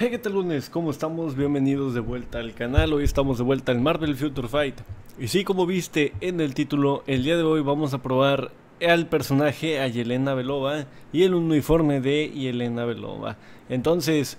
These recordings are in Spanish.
Hey, ¿qué tal lunes? ¿Cómo estamos? Bienvenidos de vuelta al canal. Hoy estamos de vuelta en Marvel Future Fight. Y sí, como viste en el título, el día de hoy vamos a probar al personaje, a Yelena Belova, y el uniforme de Yelena Belova. Entonces,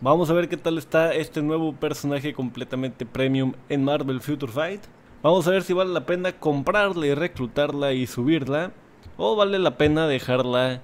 vamos a ver qué tal está este nuevo personaje completamente premium en Marvel Future Fight. Vamos a ver si vale la pena comprarla y reclutarla y subirla, o vale la pena dejarla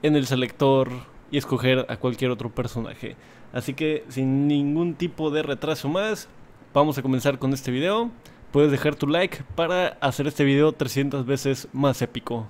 en el selector y escoger a cualquier otro personaje. Así que sin ningún tipo de retraso más, vamos a comenzar con este video. Puedes dejar tu like para hacer este video 300 veces más épico.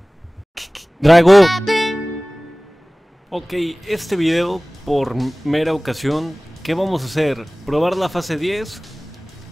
Drago. Ok, este video por mera ocasión, ¿qué vamos a hacer? Probar la fase 10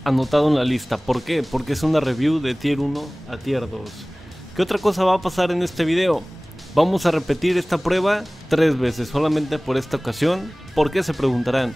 anotado en la lista. ¿Por qué? Porque es una review de tier 1 a tier 2. ¿Qué otra cosa va a pasar en este video? Vamos a repetir esta prueba tres veces, solamente por esta ocasión. ¿Por qué se preguntarán?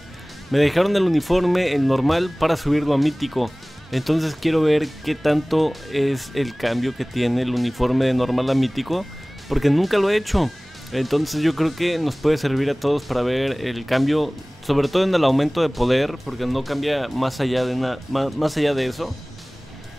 Me dejaron el uniforme en normal para subirlo a mítico. Entonces quiero ver qué tanto es el cambio que tiene el uniforme de normal a mítico. Porque nunca lo he hecho. Entonces yo creo que nos puede servir a todos para ver el cambio. Sobre todo en el aumento de poder. Porque no cambia más allá de, más allá de eso.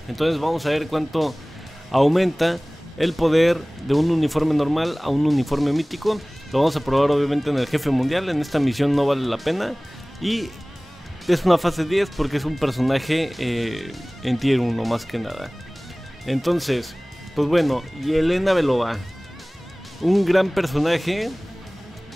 Entonces vamos a ver cuánto aumenta el poder de un uniforme normal a un uniforme mítico. Lo vamos a probar obviamente en el jefe mundial. En esta misión no vale la pena. Y es una fase 10 porque es un personaje eh, en tier 1 más que nada. Entonces, pues bueno, y Elena Belova. Un gran personaje.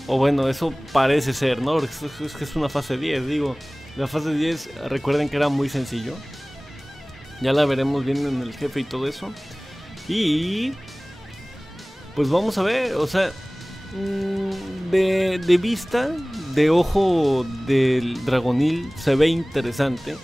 O bueno, eso parece ser, ¿no? Es, es que es una fase 10, digo. La fase 10, recuerden que era muy sencillo. Ya la veremos bien en el jefe y todo eso. Y pues vamos a ver, o sea, mm, de, de, vista, de ojo del Dragonil se ve interesante.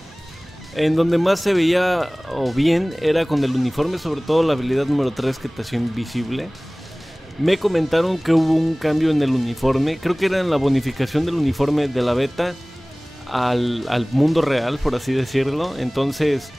En donde más se veía o bien era con el uniforme, sobre todo la habilidad número 3 que te hacía invisible. Me comentaron que hubo un cambio en el uniforme, creo que era en la bonificación del uniforme de la beta al, al mundo real, por así decirlo. Entonces,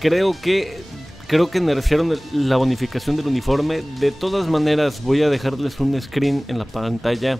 creo que Creo que nerfearon la bonificación del uniforme. De todas maneras, voy a dejarles un screen en la pantalla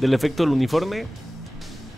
del efecto del uniforme.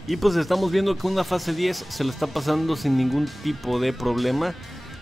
Y pues estamos viendo que una fase 10 se le está pasando sin ningún tipo de problema.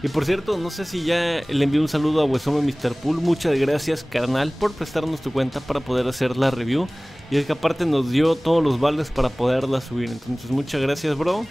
Y por cierto, no sé si ya le envío un saludo a Huesome Mr. Pool. Muchas gracias, carnal, por prestarnos tu cuenta para poder hacer la review. Y es que aparte nos dio todos los vales para poderla subir. Entonces, muchas gracias, bro.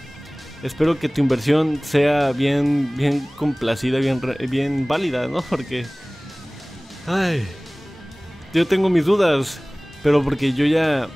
Espero que tu inversión sea bien, bien complacida, bien, bien válida, ¿no? Porque... Ay, yo tengo mis dudas, pero porque yo ya...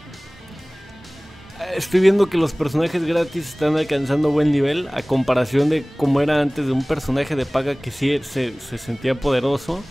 Estoy viendo que los personajes gratis están alcanzando buen nivel a comparación de cómo era antes de un personaje de paga que sí se, se sentía poderoso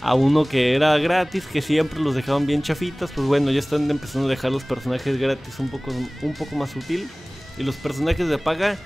a uno que era gratis, que siempre los dejaban bien chafitas, pues bueno, ya están empezando a dejar los personajes gratis un poco, un poco más útil. Y los personajes de paga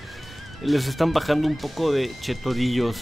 les están bajando un poco de chetodillos.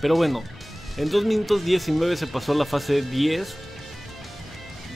Pero bueno, en 2 minutos 19 se pasó la fase 10.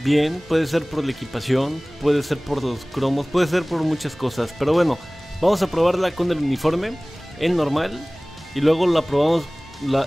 Bien, puede ser por la equipación, puede ser por los cromos, puede ser por muchas cosas. Pero bueno, vamos a probarla con el uniforme en normal. Y luego la probamos,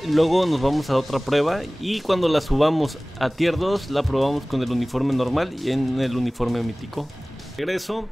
luego nos vamos a otra prueba. Y cuando la subamos a tier 2, la probamos con el uniforme normal y en el uniforme mítico. Regreso.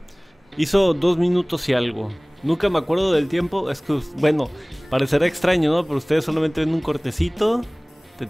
Hizo dos minutos y algo. Nunca me acuerdo del tiempo. Es que, bueno, parecerá extraño, ¿no? Pero ustedes solamente ven un cortecito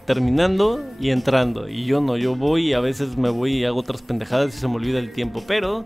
terminando y entrando. Y yo no, yo voy y a veces me voy y hago otras pendejadas y se me olvida el tiempo. Pero,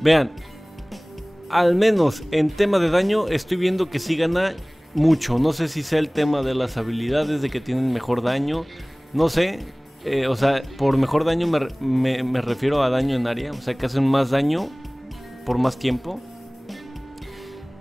vean, al menos en tema de daño estoy viendo que sí gana mucho. No sé si sea el tema de las habilidades, de que tienen mejor daño. No sé. Eh, o sea, por mejor daño me, me refiero a daño en área. O sea, que hacen más daño por más tiempo.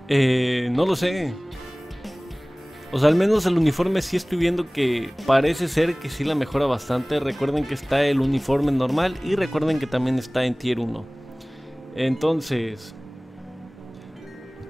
Eh, no lo sé. O sea, al menos el uniforme sí estoy viendo que parece ser que sí la mejora bastante. Recuerden que está el uniforme normal y recuerden que también está en tier 1. Entonces...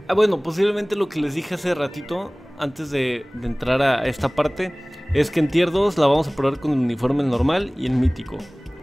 Ah, bueno, posiblemente lo que les dije hace ratito, antes de, de entrar a esta parte, es que en tier 2 la vamos a probar con el uniforme normal y el mítico.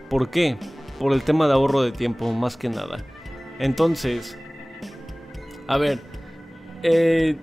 ¿Por qué? Por el tema de ahorro de tiempo, más que nada. Entonces, a ver, eh,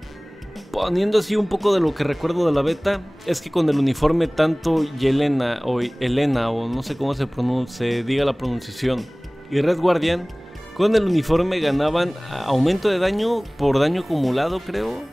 poniendo así un poco de lo que recuerdo de la beta, es que con el uniforme tanto Yelena o Elena o no sé cómo se pronuncia, diga la pronunciación, y Red Guardian Con el uniforme ganaban aumento de daño por daño acumulado, creo.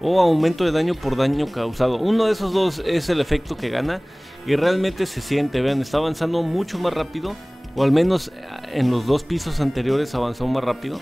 O aumento de daño por daño causado. Uno de esos dos es el efecto que gana. Y realmente se siente, vean, está avanzando mucho más rápido. O al menos eh, en los dos pisos anteriores avanzó más rápido.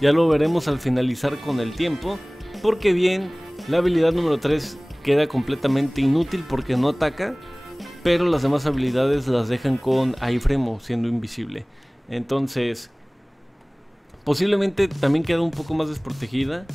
Ya lo veremos al finalizar con el tiempo. Porque bien, la habilidad número 3 queda completamente inútil porque no ataca. Pero las demás habilidades las dejan con iframe o siendo invisible. Entonces, posiblemente también queda un poco más desprotegida.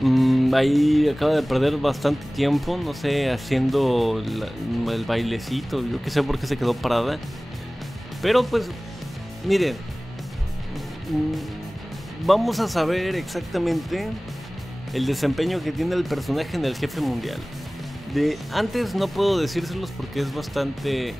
Mm, ahí acaba de perder bastante tiempo, no sé, haciendo el bailecito. Yo que sé por qué se quedó parada. Pero pues, miren, vamos a saber exactamente el desempeño que tiene el personaje en el jefe mundial. De antes no puedo decírselos porque es bastante,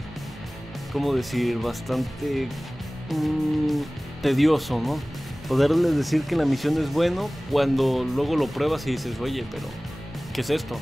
¿cómo decir? Bastante mm, tedioso, ¿no? Poderles decir que la misión es bueno cuando luego lo pruebas y dices, oye, pero ¿qué es esto?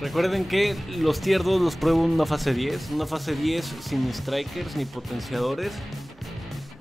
Recuerden que los tier 2 los pruebo en una fase 10, una fase 10 sin strikers ni potenciadores.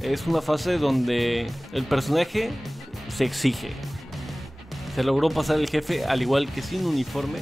Es una fase donde el personaje se exige. Se logró pasar el jefe al igual que sin uniforme,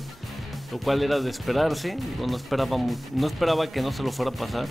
lo cual era de esperarse. no esperaba, no esperaba que no se lo fuera a pasar.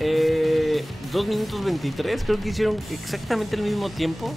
Eh, 2 minutos 23, creo que hicieron exactamente el mismo tiempo.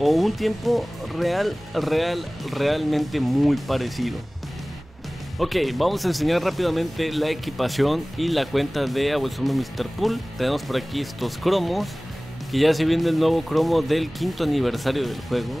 O un tiempo real, real, realmente muy parecido. Ok, vamos a enseñar rápidamente la equipación y la cuenta de Abuesumo Mr. Pool. Tenemos por aquí estos cromos, que ya se viene el nuevo cromo del quinto aniversario del juego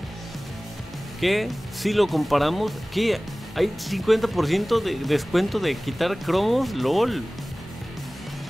que si lo comparamos, que hay 50% de descuento de quitar cromos, lol.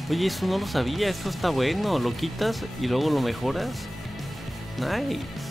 Oye, eso no lo sabía, eso está bueno. Lo quitas y luego lo mejoras. Nice.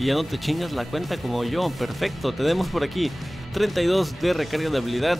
Y ya no te chingas la cuenta como yo. Perfecto. Tenemos por aquí 32 de recarga de habilidad,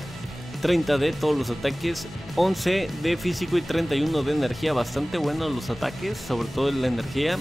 30 de todos los ataques, 11 de físico y 31 de energía. Bastante buenos los ataques, sobre todo la energía.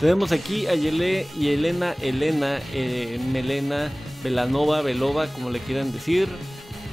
Tenemos aquí a Yele y Elena, Elena, eh, Melena, Velanova, Velova, como le quieran decir.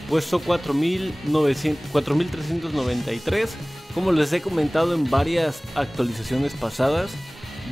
Puesto 4393. Como les he comentado en varias actualizaciones pasadas,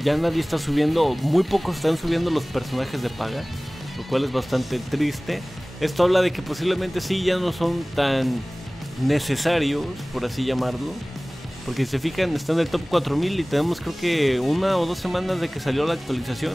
ya nadie está subiendo, muy pocos están subiendo los personajes de paga, lo cual es bastante triste. Esto habla de que posiblemente sí ya no son tan necesarios, por así llamarlo, porque si se fijan, está en el top 4000 y tenemos creo que una o dos semanas de que salió la actualización.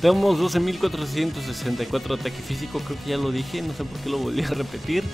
Tenemos 12.464 ataque físico, creo que ya lo dije, no sé por qué lo volví a repetir.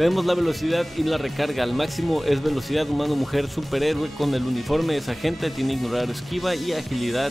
Tenemos la velocidad y la recarga al máximo, es velocidad humano-mujer superhéroe con el uniforme, es agente, tiene ignorar esquiva y agilidad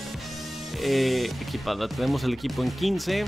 eh, equipada. Tenemos el equipo en 15,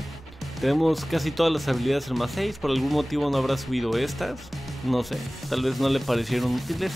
tenemos casi todas las habilidades en más 6, por algún motivo no habrá subido estas. No sé, tal vez no le parecieron útiles.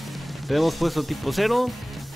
Tenemos puesto tipo 0.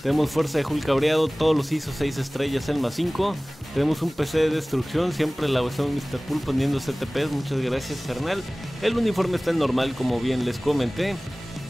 Tenemos fuerza de Hulk cabreado, todos los hizo 6 estrellas en más 5. Tenemos un PC de destrucción, siempre la versión Mr. Pool poniendo CTPs, muchas gracias carnal. El uniforme está en normal como bien les comenté.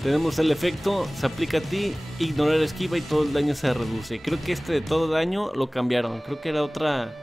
Tenemos el efecto, se aplica a ti, ignorar esquiva y todo el daño se reduce. Creo que este de todo daño lo cambiaron, creo que era otra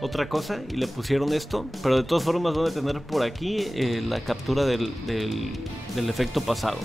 otra cosa y le pusieron esto. Pero de todas formas van a tener por aquí eh, la captura del, del, efecto pasado.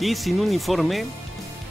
Y sin uniforme,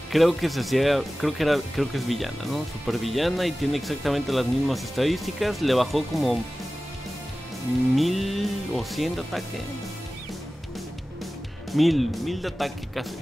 creo que se hacía, creo que era, creo que es villana, ¿no? Super villana y tiene exactamente las mismas estadísticas. Le bajó como mil o cien de ataque. Mil, mil de ataque casi.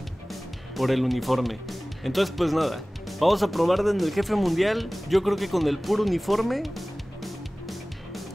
Por el uniforme. Entonces pues nada, Vamos a probar en el jefe mundial, yo creo que con el puro uniforme.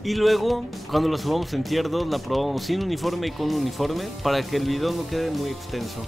Y luego, cuando lo subamos en tier 2, la probamos sin uniforme y con uniforme para que el video no quede muy extenso.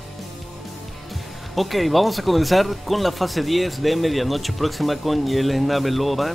Ok, vamos a comenzar con la fase 10 de medianoche próxima con Yelena Belova.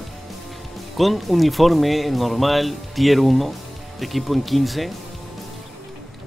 Con uniforme normal, tier 1, equipo en 15.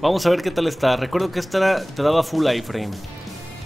Vamos a ver qué tal está. Recuerdo que esta te daba full iframe.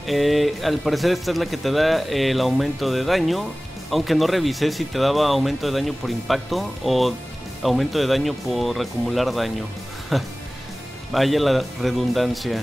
Eh, al parecer esta es la que te da el aumento de daño. Aunque no revisé si te daba aumento de daño por impacto o aumento de daño por acumular daño. Vaya la redundancia.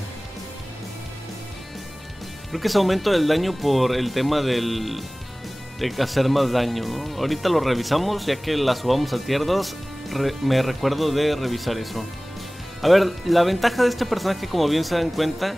Creo que es aumento del daño por el tema del de hacer más daño. Ahorita lo revisamos ya que la subamos a tier 2. me recuerdo de revisar eso. A ver, la ventaja de este personaje como bien se dan cuenta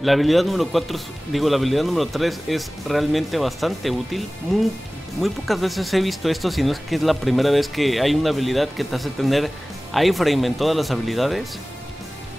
La habilidad número 4, digo, la habilidad número 3 es realmente bastante útil. Muy, muy pocas veces he visto esto, si no es que es la primera vez que hay una habilidad que te hace tener iframe en todas las habilidades.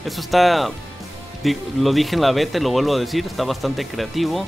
Eso está, lo dije en la beta, lo vuelvo a decir, está bastante creativo.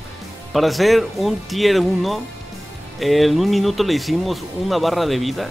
Para hacer un tier 1, en un minuto le hicimos una barra de vida.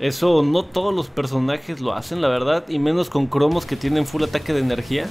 Eso no todos los personajes lo hacen, la verdad, y menos con cromos que tienen full ataque de energía.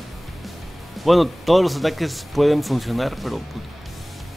Bueno, todos los ataques pueden funcionar, pero pues,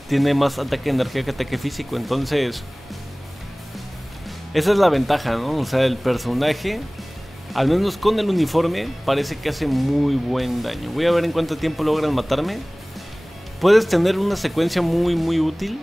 tiene más ataque de energía que ataque físico, entonces esa es la ventaja, ¿no? O sea, el personaje, al menos con el uniforme, parece que hace muy buen daño. Voy a ver en cuánto tiempo logran matarme. Puedes tener una secuencia muy muy útil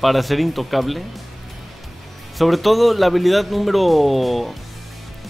para ser intocable. Sobre todo la habilidad número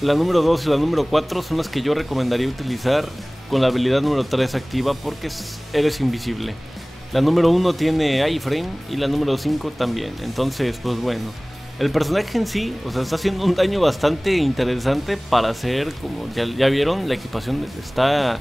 la número 2 y la número 4 son las que yo recomendaría utilizar con la habilidad número 3 activa porque eres invisible. La número 1 tiene iframe y la número 5 también. Entonces, pues bueno. El personaje en sí, o sea, está haciendo un daño bastante interesante para hacer, como ya, vieron, la equipación está...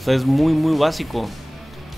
O sea, es muy, muy básico.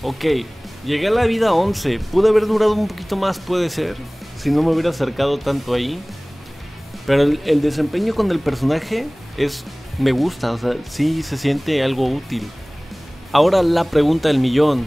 Ok, llegué a la vida 11. Pude haber durado un poquito más, puede ser. Si no me hubiera acercado tanto ahí. Pero el, desempeño con el personaje es... Me gusta, o sea, sí se siente algo útil. Ahora la pregunta del millón.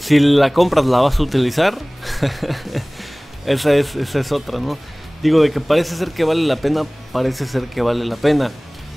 Si la compras, ¿la vas a utilizar? esa, es, esa es otra, ¿no? Digo, de que parece ser que vale la pena, parece ser que vale la pena.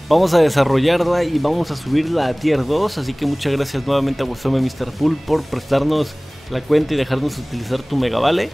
Vamos a desarrollarla y vamos a subirla a tier 2. Así que muchas gracias nuevamente a Wasome Mr. Pool por prestarnos la cuenta y dejarnos utilizar tu mega vale.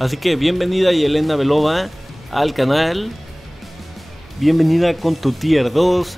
Así que bienvenida Yelena Belova al canal. Bienvenida con tu tier 2.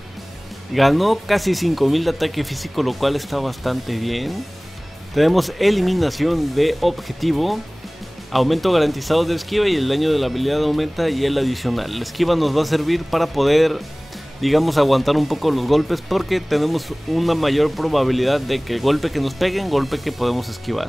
Ganó casi 5000 de ataque físico, lo cual está bastante bien. Tenemos eliminación de objetivo. Aumento garantizado de esquiva y el daño de la habilidad aumenta y el adicional. La esquiva nos va a servir para poder, digamos, aguantar un poco los golpes porque tenemos una mayor probabilidad de que el golpe que nos peguen, golpe que podemos esquivar.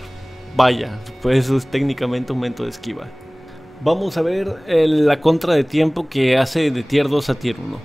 Vaya, pues eso es técnicamente aumento de esquiva. Vamos a ver la contra de tiempo que hace de tier 2 a tier 1.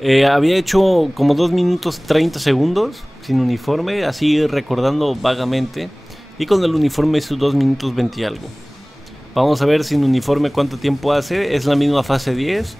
Eh, había hecho como 2 minutos 30 segundos sin uniforme, así recordando vagamente. Y con el uniforme hizo 2 minutos 20 y algo. Vamos a ver sin uniforme cuánto tiempo hace. Es la misma fase 10.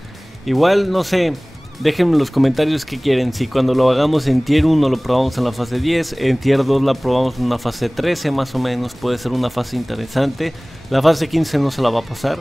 Igual, no sé, déjenme en los comentarios qué quieren. Si cuando lo hagamos en tier 1 lo probamos en la fase 10, en tier 2 la probamos en una fase 13 más o menos. Puede ser una fase interesante. La fase 15 no se la va a pasar.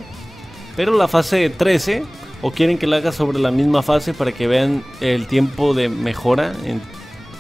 Pero la fase 13, o quieren que la haga sobre la misma fase para que vean el tiempo de mejora en,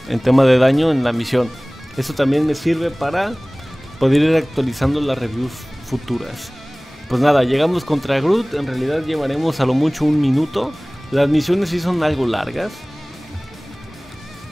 en tema de daño en la misión. Eso también me sirve para poder ir actualizando las reviews futuras. Pues nada, llegamos contra Groot. En realidad llevaremos a lo mucho un minuto. Las misiones sí son algo largas.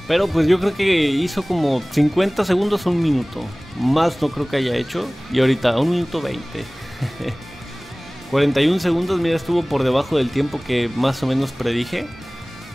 Pero pues yo creo que hizo como 50 segundos un minuto. Más no creo que haya hecho. Y ahorita, un minuto 20. 41 segundos, mira, estuvo por debajo del tiempo que más o menos predije.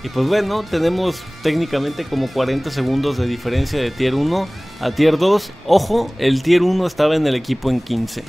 Y pues bueno, tenemos técnicamente como 40 segundos de diferencia de tier 1 a tier 2. Ojo, el tier 1 estaba en el equipo en 15.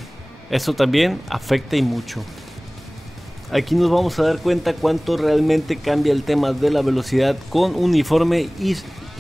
Eso también afecta y mucho. Aquí nos vamos a dar cuenta cuánto realmente cambia el tema de la velocidad con uniforme y,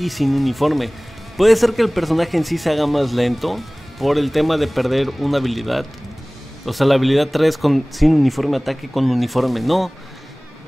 sin uniforme. Puede ser que el personaje en sí se haga más lento por el tema de perder una habilidad. O sea, la habilidad 3 con, sin uniforme ataque con uniforme no.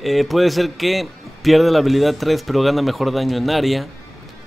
Eh, puede ser que pierde la habilidad 3 pero gana mejor daño en área.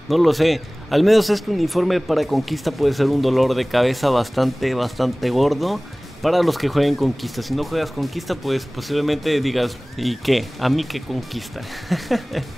No lo sé. Al menos este uniforme para conquista puede ser un dolor de cabeza bastante, bastante gordo para los que jueguen conquista. Si no juegas conquista, pues posiblemente digas, ¿y qué? ¿A mí qué conquista?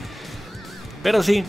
Pero sí,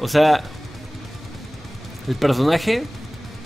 o sea, el personaje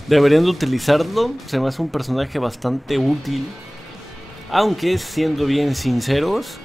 deberían de utilizarlo. Se me hace un personaje bastante útil. Aunque siendo bien sinceros,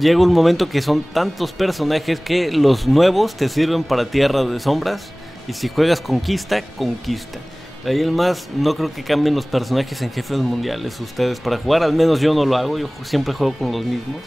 llega un momento que son tantos personajes que los nuevos te sirven para Tierra de Sombras. Y si juegas conquista, conquista. Ahí el más, no creo que cambien los personajes en jefes mundiales ustedes para jugar. Al menos yo no lo hago, yo siempre juego con los mismos.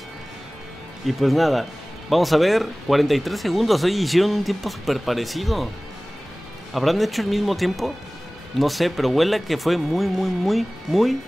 Y pues nada, vamos a ver, 43 segundos. Oye, hicieron un tiempo súper parecido. ¿Habrán hecho el mismo tiempo? No sé, pero huele que fue muy, muy, muy, muy,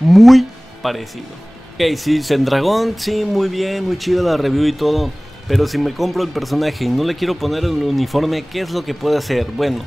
muy parecido. Ok, sí, Sendragón, sí, muy bien, muy chido la review y todo. Pero si me compro el personaje y no le quiero poner un uniforme, ¿qué es lo que puede hacer? Bueno,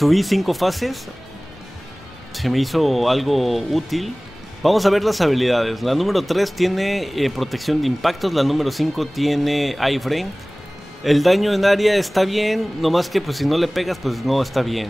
subí 5 fases. Se me hizo algo útil. Vamos a ver las habilidades. La número 3 tiene eh, protección de impactos. La número 5 tiene iframe. El daño en área está bien. Nomás que pues si no le pegas pues no está bien.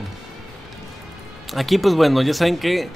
Aquí pues bueno, ya saben que...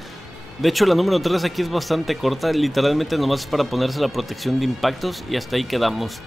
De hecho la número 3 aquí es bastante corta. Literalmente nomás es para ponerse la protección de impactos. Y hasta ahí quedamos.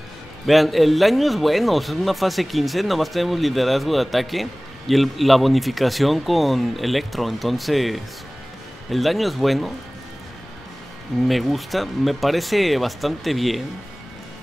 Vean, el daño es bueno. es una fase 15. Nomás tenemos liderazgo de ataque. Y la bonificación con Electro. Entonces... El daño es bueno me gusta, me parece bastante bien.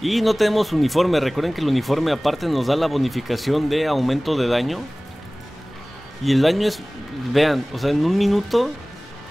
Y no tenemos uniforme, recuerden que el uniforme aparte nos da la bonificación de aumento de daño. Y el daño es, vean, o sea, en un minuto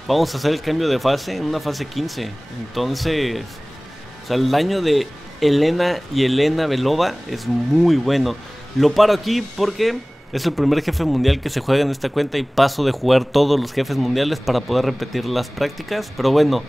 vamos a hacer el cambio de fase en una fase 15. Entonces, o sea, el daño de Elena y Elena Belova es muy bueno. Lo paro aquí porque es el primer jefe mundial que se juega en esta cuenta y paso de jugar todos los jefes mundiales para poder repetir las prácticas. Pero bueno,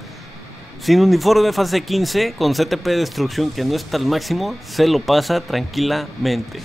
sin uniforme fase 15, con CTP de destrucción que no está al máximo, se lo pasa tranquilamente.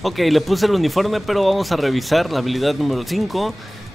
Ok, le puse el uniforme, pero vamos a revisar la habilidad número 5.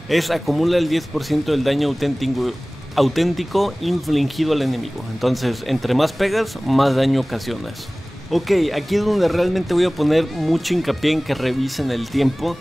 Es acumula el 10% del daño auténtico, auténtico infligido al enemigo. Entonces, entre más pegas, más daño ocasionas. Ok, aquí es donde realmente voy a poner mucho hincapié en que revisen el tiempo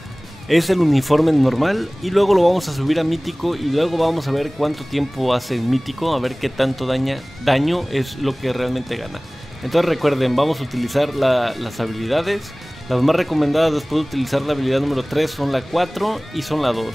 es el uniforme normal y luego lo vamos a subir a mítico y luego vamos a ver cuánto tiempo hace mítico, a ver qué tanto daña, daño es lo que realmente gana. Entonces recuerden, vamos a utilizar las habilidades. Las más recomendadas después de utilizar la habilidad número 3 son la 4 y son la 2.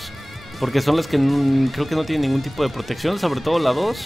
Porque son las que creo que no tienen ningún tipo de protección, sobre todo la 2.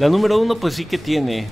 La número 1 pues sí que tiene.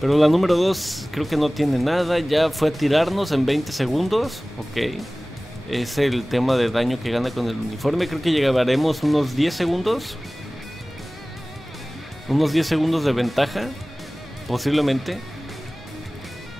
Pero la número 2 creo que no tiene nada. Ya fue a tirarnos en 20 segundos. Ok es el tema de daño que gana con el uniforme. Creo que llegaremos unos 10 segundos. Unos 10 segundos de ventaja. Posiblemente.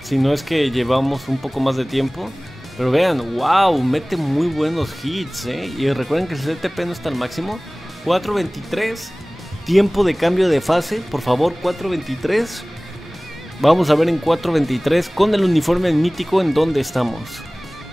Si no es que llevamos un poco más de tiempo. Pero vean, wow, mete muy buenos hits, ¿eh? Y recuerden que el CTP no está al máximo. 4.23. Tiempo de cambio de fase, por favor, 4.23. Vamos a ver en 4.23 con el uniforme mítico en donde estamos.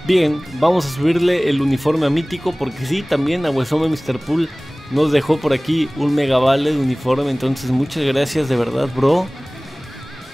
Bien, vamos a subirle el uniforme a Mítico porque sí, también a Huesome Mr. Pool nos dejó por aquí un mega vale de uniforme. Entonces muchas gracias de verdad, bro,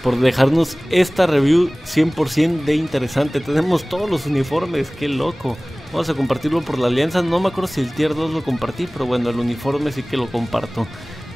por dejarnos esta review 100% de interesante. Tenemos todos los uniformes, qué loco. Vamos a compartirlo por la alianza. No me acuerdo si el tier 2 lo compartí, pero bueno, el uniforme sí que lo comparto.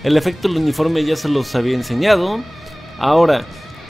El efecto del uniforme ya se los había enseñado. Ahora,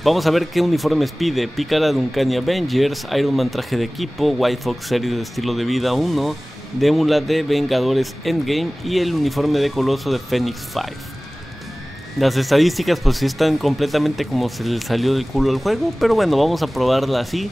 Vamos a ver qué uniformes pide. Pícara Uncanny Avengers, Iron Man traje de equipo, White Fox serie de estilo de vida 1, Demula de Vengadores Endgame y el uniforme de Coloso de Phoenix 5. Las estadísticas pues sí están completamente como se le salió del culo al juego, pero bueno, vamos a probarla así.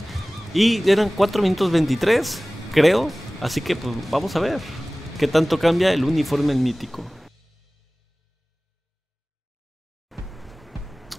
Y eran 4 minutos 23, creo, así que pues vamos a ver qué tanto cambia el uniforme mítico.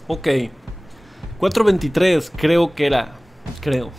Ok, 4.23 creo que era. Creo.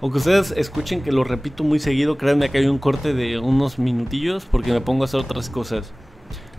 Aunque ustedes escuchen que lo repito muy seguido, créanme que hay un corte de unos minutillos porque me pongo a hacer otras cosas.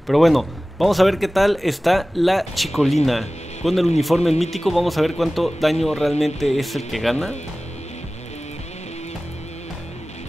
Pero bueno, vamos a ver qué tal está la chicolina. Con el uniforme mítico vamos a ver cuánto daño realmente es el que gana.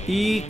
Y...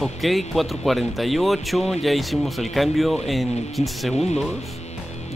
Ok, 4.48, ya hicimos el cambio en 15 segundos.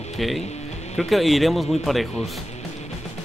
Ok. Creo que iremos muy parejos.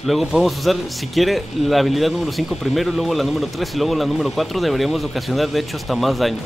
Luego podemos usar, si quiere, la habilidad número 5 primero, luego la número 3 y luego la número 4. Deberíamos ocasionar, de hecho, hasta más daño.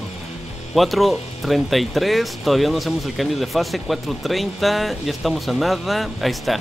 4.33, todavía no hacemos el cambio de fase. 4.30, ya estamos a nada. Ahí está.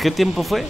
¿Qué tiempo fue?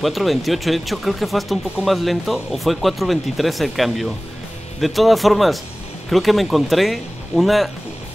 4.28, de hecho creo que fue hasta un poco más lento o fue 4.23 el cambio. De todas formas, creo que me encontré una,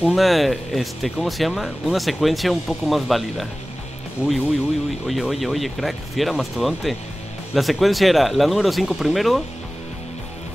una, este, ¿cómo se llama? Una secuencia un poco más válida. Uy, uy, uy, uy, oye, oye, oye, crack, fiera mastodonte. La secuencia era la número 5 primero,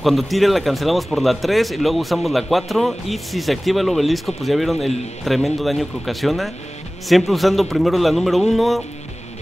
cuando tire la cancelamos por la 3 y luego usamos la 4 y si se activa el obelisco pues ya vieron el tremendo daño que ocasiona. Siempre usando primero la número 1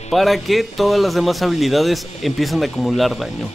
para que todas las demás habilidades empiecen a acumular daño.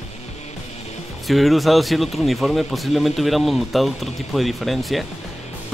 Si hubiera usado así el otro uniforme posiblemente hubiéramos notado otro tipo de diferencia.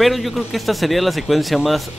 Pero yo creo que esta sería la secuencia más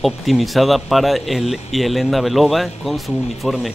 optimizada para el Elena Belova con su uniforme.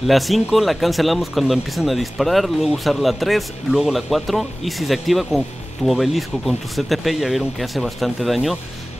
La 5 la cancelamos cuando empiezan a disparar, luego usar la 3, luego la 4 y si se activa con tu obelisco, con tu CTP, ya vieron que hace bastante daño.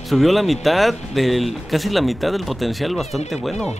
Subió la mitad del, casi la mitad del potencial, bastante bueno.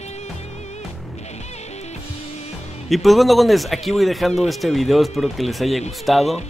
Y pues bueno, gones, aquí voy dejando este video, espero que les haya gustado.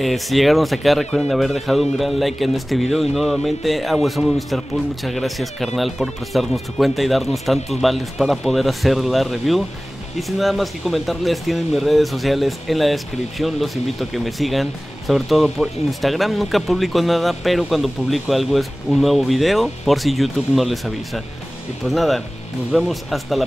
Eh, si llegaron hasta acá recuerden haber dejado un gran like en este video y nuevamente a Huesomo Mr. Pool, muchas gracias carnal por prestarnos tu cuenta y darnos tantos vales para poder hacer la review. Y sin nada más que comentarles, tienen mis redes sociales en la descripción, los invito a que me sigan, sobre todo por Instagram, nunca publico nada, pero cuando publico algo es un nuevo video, por si YouTube no les avisa. Y pues nada, nos vemos hasta la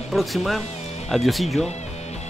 próxima, adiosillo,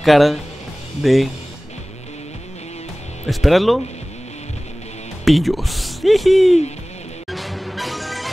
cara de... Esperarlo pillos.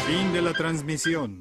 Fin de la transmisión.